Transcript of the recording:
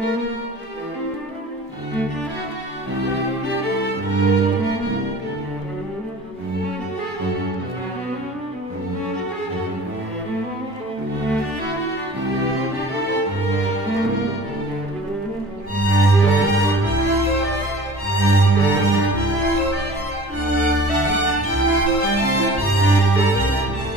Mm-hmm.